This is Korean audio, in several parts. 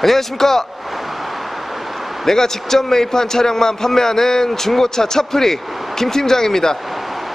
안녕하십니까. 내가 직접 매입한 차량만 판매하는 중고차 차프리 김 팀장입니다.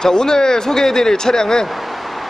자 오늘 소개해드릴 차량은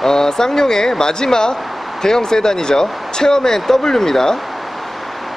어, 쌍용의 마지막 대형 세단이죠. 체어맨 W입니다.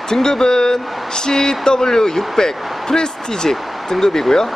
등급은 CW600 프레스티지 등급이고요.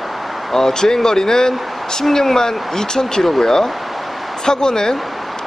어, 주행거리는 16만 2천 킬로고요. 사고는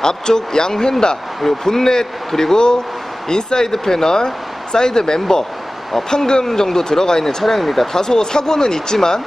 앞쪽 양 휀다 그리고 본넷 그리고 인사이드 패널 사이드 멤버 어, 판금 정도 들어가 있는 차량입니다. 다소 사고는 있지만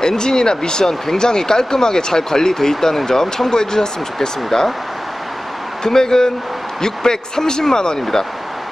엔진이나 미션 굉장히 깔끔하게 잘 관리되어 있다는 점 참고해 주셨으면 좋겠습니다. 금액은 630만 원입니다.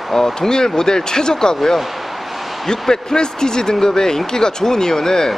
어, 동일 모델 최저가고요. 600 프레스티지 등급의 인기가 좋은 이유는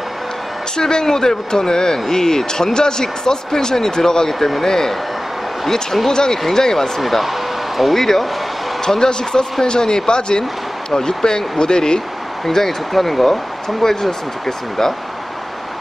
700 모델부터는 이 전자식 서스펜션이 들어가기 때문에 이게 잔고장이 굉장히 많습니다. 어, 오히려 전자식 서스펜션이 빠진 600 모델이 굉장히 좋다는 거 참고해 주셨으면 좋겠습니다.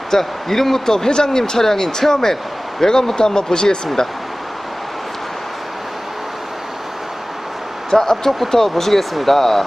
자, 이름부터 회장님 차량인 체어맨 외관부터 한번 보시겠습니다. 자, 앞쪽부터 보시겠습니다.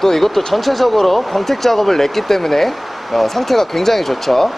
또 이것도 전체적으로 광택 작업을 냈기 때문에 어, 상태가 굉장히 좋죠.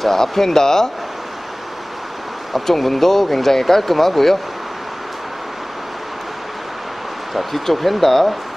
자, 앞엔다. 앞쪽 문도 굉장히 깔끔하고요. 자, 뒤쪽 휀다.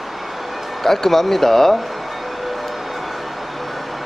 깔끔합니다.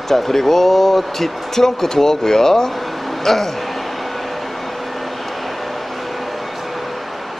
자, 그리고 뒷 트렁크 도어고요.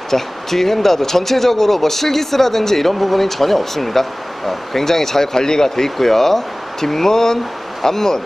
자, 뒤 휀다도 전체적으로 뭐 실기스라든지 이런 부분은 전혀 없습니다. 어, 굉장히 잘 관리가 돼 있고요. 뒷문, 앞문,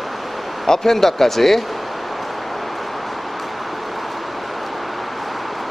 앞엔다까지.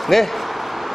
네.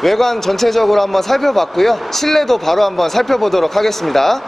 외관 전체적으로 한번 살펴봤고요. 실내도 바로 한번 살펴보도록 하겠습니다.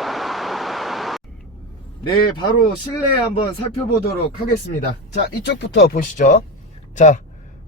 네, 바로 실내 한번 살펴보도록 하겠습니다. 자, 이쪽부터 보시죠. 자,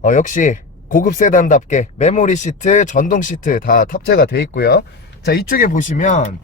어, 역시 고급 세단답게 메모리 시트, 전동 시트 다 탑재가 되어 있고요. 자, 이쪽에 보시면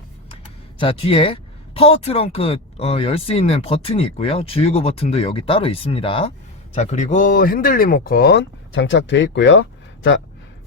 자, 뒤에 파워 트렁크 어, 열 수 있는 버튼이 있고요. 주유구 버튼도 여기 따로 있습니다. 자, 그리고 핸들 리모컨 장착되어 있고요.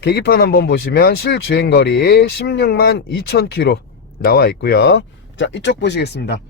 자, 계기판 한번 보시면 실주행거리 16만 2천 킬로 나와 있고요. 자, 이쪽 보시겠습니다.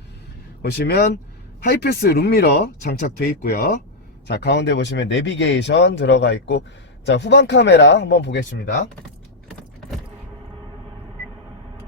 보시면 하이패스 룸미러 장착되어 있고요. 자, 가운데 보시면 내비게이션 들어가 있고 자, 후방 카메라 한번 보겠습니다.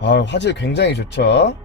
아, 화질 굉장히 좋죠.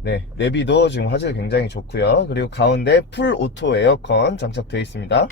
네, 내비도 지금 화질 굉장히 좋고요. 그리고 가운데 풀 오토 에어컨 장착되어 있습니다.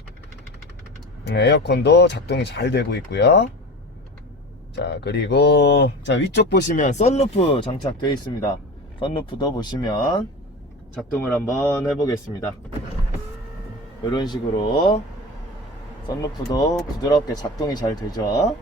네, 에어컨도 작동이 잘 되고 있고요. 자, 그리고 자, 위쪽 보시면 썬루프 장착되어 있습니다. 썬루프도 보시면 작동을 한번 해보겠습니다. 이런 식으로 썬루프도 부드럽게 작동이 잘 되죠.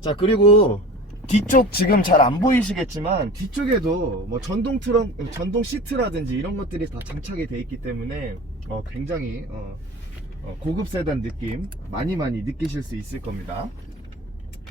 자, 그리고 뒤쪽 지금 잘 안 보이시겠지만 뒤쪽에도 뭐 전동 트렁 전동 시트라든지 이런 것들이 다 장착이 돼 있기 때문에 어, 굉장히 어, 어, 고급 세단 느낌 많이 많이 느끼실 수 있을 겁니다.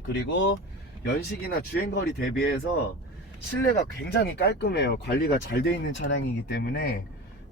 그리고 연식이나 주행거리 대비해서 실내가 굉장히 깔끔해요. 관리가 잘 되어 있는 차량이기 때문에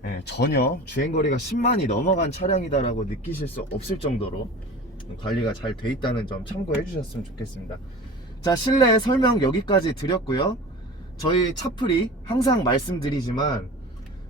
예, 전혀 주행거리가 10만이 넘어간 차량이다라고 느끼실 수 없을 정도로 관리가 잘 돼 있다는 점 참고해 주셨으면 좋겠습니다. 자, 실내 설명 여기까지 드렸고요. 저희 차풀이 항상 말씀드리지만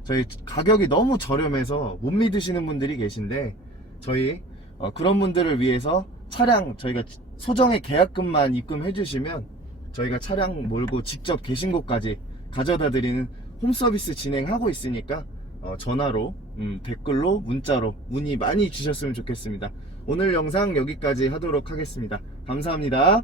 저희 가격이 너무 저렴해서 못 믿으시는 분들이 계신데 저희 어, 그런 분들을 위해서 차량 저희가 소정의 계약금만 입금해 주시면 저희가 차량 몰고 직접 계신 곳까지 가져다 드리는 홈 서비스 진행하고 있으니까 어, 전화로 음, 댓글로 문자로 문의 많이 주셨으면 좋겠습니다. 오늘 영상 여기까지 하도록 하겠습니다. 감사합니다.